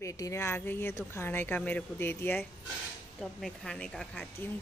बेटी ने आ गई है तो खाने का मेरे को दे दिया है। तो अब मैं खाने का खाती हूँ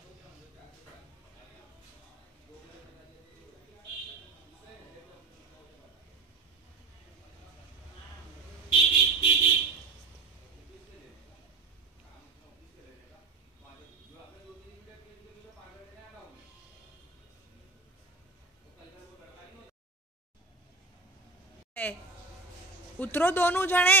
उतरो दोनों जने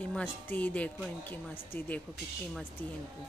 ये मस्ती देखो इनकी मस्ती देखो कितनी मस्ती है इनको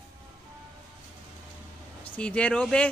सीधे रो बे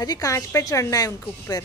अजी कांच पे चढ़ना है उनके ऊपर।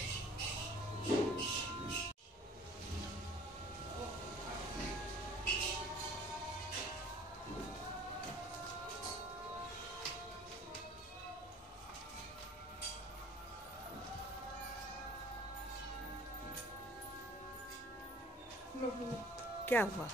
क्या हुआ?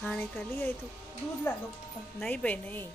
खाने का लिया आई तू? दूध ला दो। नहीं भाई नहीं।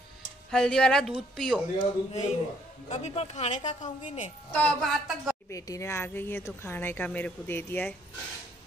हल्दी वाला दूध पियो। अभी पर खाने का खाऊँगी ने तो अब आज तक बेटी ने आ गई है तो खाने का मेरे को दे दिया है।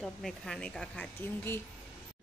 तो अब मैं खाने का खाती हूँ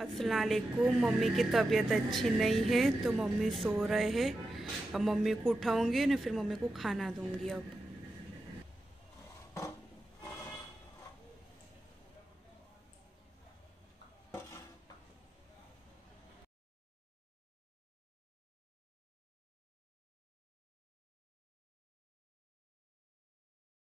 असलकुम मम्मी की तबीयत अच्छी नहीं है तो मम्मी सो रहे हैं। अब मम्मी को उठाऊँगी ना फिर मम्मी को खाना दूँगी अब।